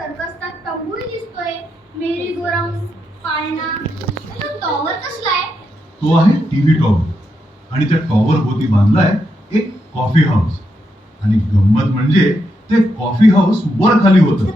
सर्कसचा तंबूही दिसतोय. मेरी गोराऊंड पाळणा. तो टॉवर कसलाय तो आहे टीव्ही टॉवर आणि त्या टॉवर भोवती बांधलाय एक कॉफी हाऊस आणि गंमत म्हणजे ते कॉफी हाऊस वर खाली होत.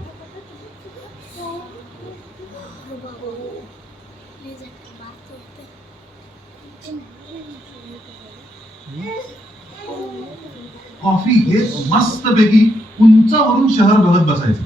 कॉफी हे मस्त पैकी उंचावरून शहर बघत बसायचं.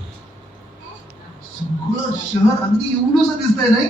सगळं शहर अगदी एवढंसं दिसतंय नाही?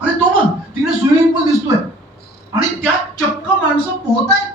आणि तो मग तिकडे स्विमिंग पूल दिसतोय. आणि त्यात चक्क माणसं पोहताय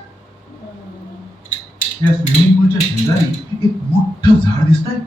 या स्विमिंग पूलच्या शेजारी एक मोठं झाड दिसतंय.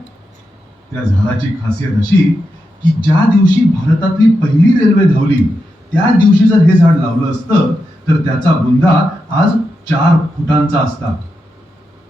त्या झाडाची खासियत अशी की ज्या दिवशी भारतातली पहिली रेल्वे धावली त्या दिवशी जर हे झाड लावलं असतं तर त्याचा बुंदा आज चार फुटांचा असता.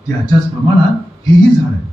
त्याच्याच प्रमाणात हेही झाड आहे.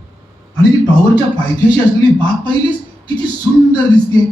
आणि ती टॉवरच्या पायथ्याशी असलेली बाग पाहिलीस? किती सुंदर दिसते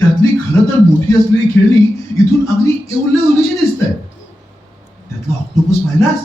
त्यातली खरं तर मोठी असलेली खेळणी इथून अगदी एवढे एवढीशी दिसत आहे त्यातला ऑक्टोपस पाहिलास?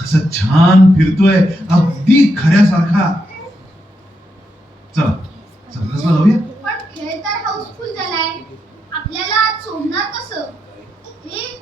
कसं छान फिरतोय. अगदी खऱ्यासारखा. चला सर्कसला जाऊया. पण खेळ तर हाऊसफुल झालाय. आपल्याला आज सोडणार कसं? हे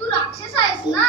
तू राक्षस आहेस ना?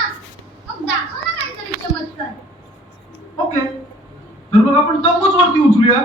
मग दाखव ना काहीतरी चमत्कार. ओके. तर मग आपण तंबूच वरती उचलूया.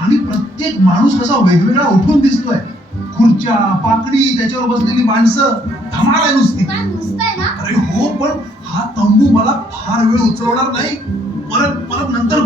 आणि प्रत्येक माणूस कसा वेगवेगळा उठून दिसतोय. खुर्च्या पाकडी त्याच्यावर बसलेली माणसं धमाल आहे नुसती. अरे हो पण हा तंबू मला फार वेळ उचलवणार नाही. परत परत नंतर